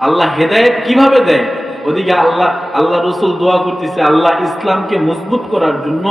আল্লাহ হেদায়েত কীভাবে দেয়? ওদিকে আল্লাহ আল্লাহ রসুল দোয়া করতেছে, আল্লাহ ইসলামকে মজবুত করার জন্য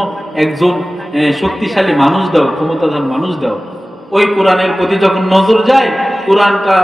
একজন শক্তিশালী মানুষ দাও, ক্ষমতাধর মানুষ দাও। ওই কোরআনের প্রতি যখন নজর যায়, কোরআনটা,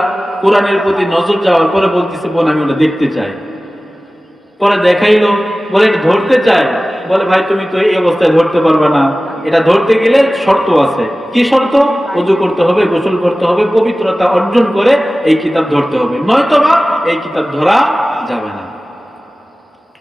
কোরআনের প্রতি নজর যাওয়ার পরে বলতেছে, বোন, আমি ওটা দেখতে চাই। পরে দেখাইলো, বলে ধরতে চাই বলে, ভাই, তুমি তো এই অবস্থায় ধরতে পারবে না। এটা ধরতে গেলে শর্ত আছে। কি শর্ত? অজু করতে হবে, গোসল করতে হবে, পবিত্রতা অর্জন করে এই কিতাব ধরতে হবে। নয়তোবা এই কিতাব ধরা যাবে না।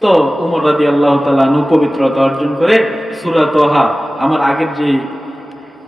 তো উমর রাদি আল্লাহ তালা পবিত্রতা অর্জন করে সুরা তোহা, আমার আগের যে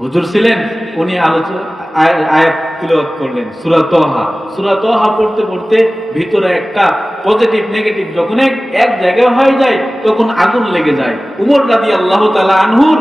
হুজুর ছিলেন, উনি আলোচনা, আয়- আয়াত তিলাওয়াত করলেন, সূরা তোহা। সূরা তোহা পড়তে পড়তে ভিতরে একটা পজিটিভ, নেগেটিভ যখন এক জায়গায় হয়ে যায়, তখন আগুন লেগে যায়। উমর রাদিয়াল্লাহু তাআলা আনহুর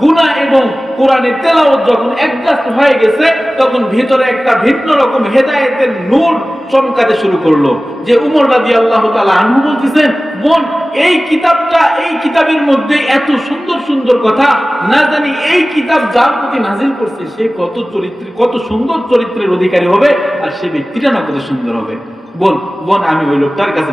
গুনাহ এবং কোরআনের তেলাওয়াত যখন একজাস্ট হয়ে গেছে, তখন ভিতরে একটা ভিন্ন রকম হেদায়েতের নূর চমকাতে শুরু করল। যে উমর রাদিয়াল্লাহু তাআলা আনহু বলতেছেন, বোন, এই কিতাবটা, এই কিতাবের মধ্যে এত সুন্দর সুন্দর কথা, না জানি এই কিতাব যার প্রতি নাজিল করছে, সে কত চরিত্র, কত সুন্দর চরিত্রের অধিকারী হবে, আর সে ব্যক্তিটা না কত সুন্দর হবে? বোন বোন, আমি ওই লোকটার কাছে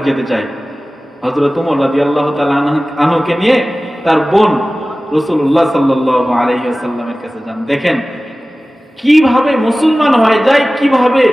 যেতে চাই। হযরত উমর রাদিয়াল্লাহু তাআলা আনহু- আনহুকে নিয়ে তার বোন রাসূলুল্লাহ সাল্লাল্লাহু আলাইহি কাছে যান। দেখেন, কীভাবে মুসলমান হয়ে যায়, কীভাবে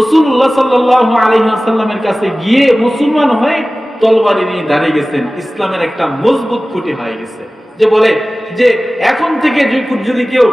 রসুল্লাহ সাল্লাল্লাহু আলাইহি ওয়াসাল্লামের কাছে গিয়ে মুসলমান হয়ে তলবারি নিয়ে দাঁড়িয়ে গেছেন, ইসলামের একটা মজবুত খুঁটি হয়ে গেছে। যে বলে যে এখন থেকে যদি কেউ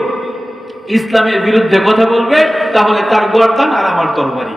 ইসলামের বিরুদ্ধে কথা বলবে, তাহলে তার গর্দান আর আমার তরবারি।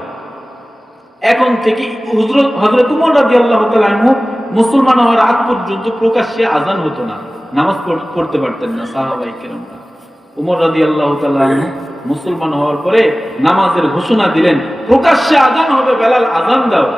এখন থেকে হুজরত হযরত উমর তাআলা আনহু মুসলমান হওয়ার আগ পর্যন্ত প্রকাশ্যে আজান হতো না। নামাজ পড়- পড়তে পারতেন না সাহাবাই কেরামরা। উমর তাআলা আনহু মুসলমান হওয়ার পরে নামাজের ঘোষণা দিলেন, প্রকাশ্যে আজান হবে, বেলাল আজান দাও।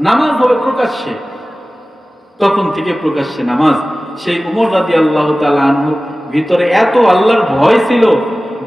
নামাজ হবে প্রকাশ্যে। তখন থেকে প্রকাশ্যে নামাজ। সেই উমর রাদি আল্লাহ ভিতরে এত আল্লাহর ভয় ছিল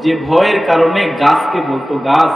যে ভয়ের কারণে গাছকে বলতো, গাছ,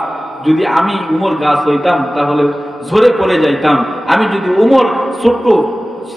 যদি আমি উমর গাছ হইতাম, তাহলে ঝরে পড়ে যাইতাম। আমি যদি উমর ছোট্ট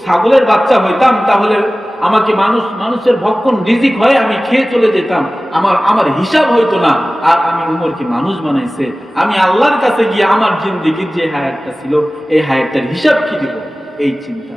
ছাগলের বাচ্চা হইতাম, তাহলে আমাকে মানুষ, মানুষের ভক্ষণ রিজিক হয়ে আমি খেয়ে চলে যেতাম। আমার আমার হিসাব হইতো না। আর আমি উমরকে মানুষ বানাইছে। আমি আল্লাহর কাছে গিয়ে আমার জিন্দিগির যে হায়াতটা ছিল, এই হায়াতটার হিসাব কি দিব এই চিন্তা।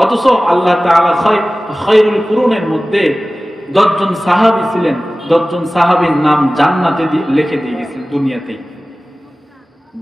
অথচ আল্লাহ তাআলা খয়- খয়রুল কুরুনের মধ্যে দশজন সাহাবি ছিলেন। দশজন সাহাবীর নাম জান্নাতে লিখে দিয়ে গেছিলেন দুনিয়াতেই।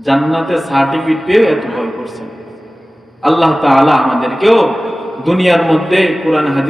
জান্নাতে সার্টিফিকেট পেয়ে এত ভয় করছেন আল্লাহ তাআলা আমাদেরকেও দুনিয়ার মধ্যে কোরআন হাদিস